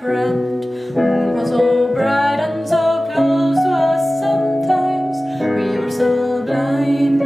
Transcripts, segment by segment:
friend moon was so bright and so close to us sometimes. We were so blind.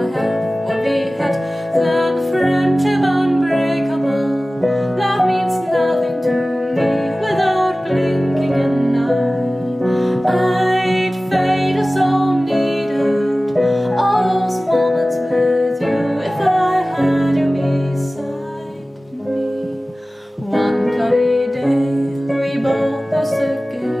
us again.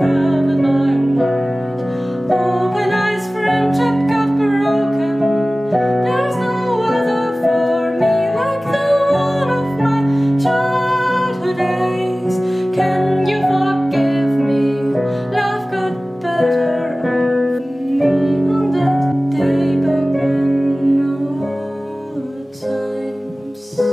time.